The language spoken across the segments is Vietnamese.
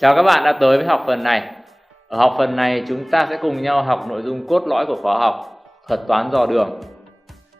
Chào các bạn đã tới với học phần này. Ở học phần này chúng ta sẽ cùng nhau học nội dung cốt lõi của khóa học thuật toán dò đường.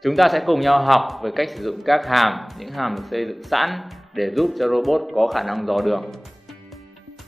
Chúng ta sẽ cùng nhau học về cách sử dụng các hàm, những hàm được xây dựng sẵn để giúp cho robot có khả năng dò đường.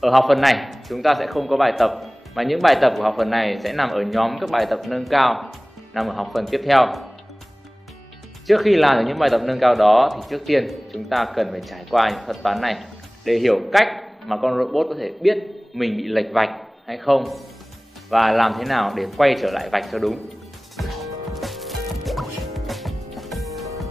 Ở học phần này chúng ta sẽ không có bài tập mà những bài tập của học phần này sẽ nằm ở nhóm các bài tập nâng cao nằm ở học phần tiếp theo. Trước khi làm được những bài tập nâng cao đó thì trước tiên chúng ta cần phải trải qua những thuật toán này để hiểu cách mà con robot có thể biết mình bị lệch vạch hay không và làm thế nào để quay trở lại vạch cho đúng.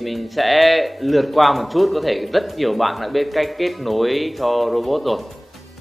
Mình sẽ lượt qua một chút, có thể rất nhiều bạn đã biết cách kết nối cho robot rồi.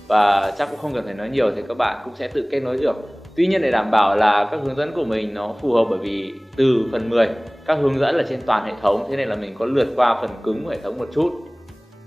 Và chắc cũng không cần phải nói nhiều thì các bạn cũng sẽ tự kết nối được. Tuy nhiên để đảm bảo là các hướng dẫn của mình nó phù hợp bởi vì từ phần 10 các hướng dẫn là trên toàn hệ thống, thế nên là mình có lượt qua phần cứng của hệ thống một chút.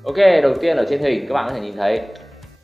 Ok, đầu tiên ở trên hình các bạn có thể nhìn thấy.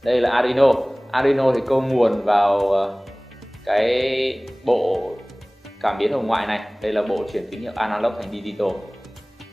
Đây là Arduino. Arduino thì câu nguồn vào ờ, cái bộ cảm biến hồng ngoại này. Đây là bộ chuyển tín hiệu analog thành digital.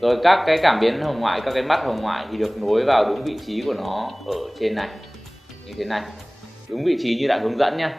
Rồi các cái cảm biến hồng ngoại, các cái mắt hồng ngoại thì được nối vào đúng vị trí của nó ở trên này. Như thế này. Đúng vị trí như đã hướng dẫn nhé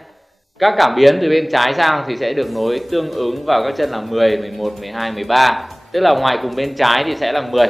các cảm biến từ bên trái sang thì sẽ được nối tương ứng vào các chân là 10, 11, 12, 13 Tức là ngoài cùng bên trái thì sẽ là 10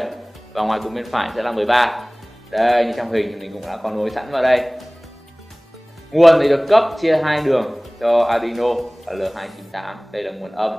và ngoài cùng bên phải sẽ là 13 đây như trong hình thì mình cũng đã có nối sẵn vào đây. Nguồn thì được cấp chia hai đường cho Arduino và L298 đây là nguồn âm.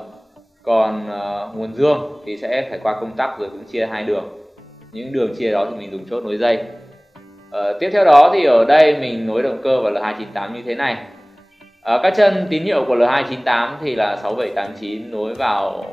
Còn uh, nguồn dương thì sẽ phải qua công tắc rồi cũng chia hai đường. Những đường chia đó thì mình dùng chốt nối dây. Uh, tiếp theo đó thì ở đây mình nối động cơ vào L298 như thế này. Uh, các chân tín hiệu của L298 thì là 6789 nối vào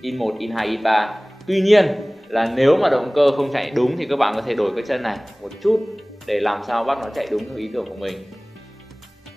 in 1, in 2, in 3 tuy nhiên là nếu mà động cơ không chạy đúng thì các bạn có thể đổi cái chân này một chút để làm sao bắt nó chạy đúng theo ý tưởng của mình.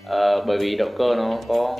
À, bởi vì động cơ nó có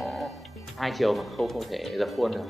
hai chiều mà không không thể dập khuôn được.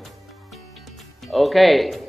Ok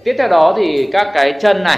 tiếp theo đó thì các cái chân này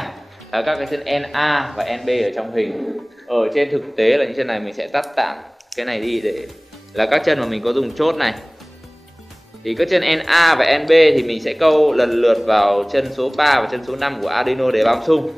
là các cái chân NA và NB ở trong hình. Ở trên thực tế là những chân này mình sẽ tắt tạm cái này đi để là các chân mà mình có dùng chốt này thì các chân NA và NB thì mình sẽ câu lần lượt vào chân số 3 và chân số 5 của Arduino để băm sung.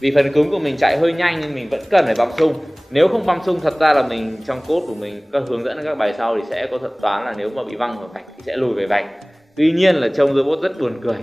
Vì phần cứng của mình chạy hơi nhanh nên mình vẫn cần phải băm sung. Nếu không băm sung thật ra là mình trong cốt của mình các hướng dẫn các bài sau thì sẽ có thuật toán là nếu mà bị văng ở vạch thì sẽ lùi về vạch. Tuy nhiên là trông robot rất buồn cười.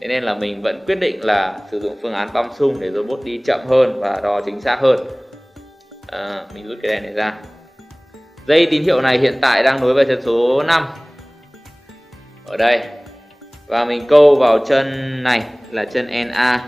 Thế nên là mình vẫn quyết định là sử dụng phương án băm sung để robot đi chậm hơn và đo chính xác hơn. À, mình rút cái đèn này ra. Dây tín hiệu này hiện tại đang nối vào chân số 5 ở đây. Và mình câu vào chân này là chân NA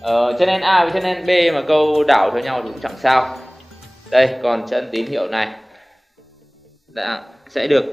ờ, chân NA với chân NB mà câu đảo cho nhau thì cũng chẳng sao. Đây còn chân tín hiệu này. Đã sẽ được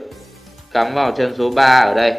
cắm vào chân số 3 ở đây.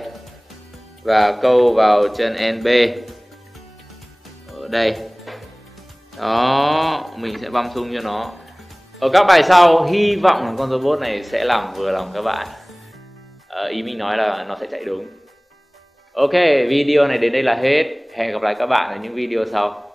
Và câu vào chân NB ở đây. Đó mình sẽ băm xung cho nó. Ở các bài sau hy vọng là con robot này sẽ làm vừa lòng các bạn. Ờ, ý mình nói là nó sẽ chạy đúng. Ok, video này đến đây là hết. Hẹn gặp lại các bạn ở những video sau.